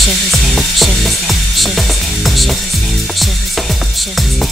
shivers, shivers, shivers, shivers, shivers, shivers, shivers, shivers, shivers, shivers, shivers, shivers,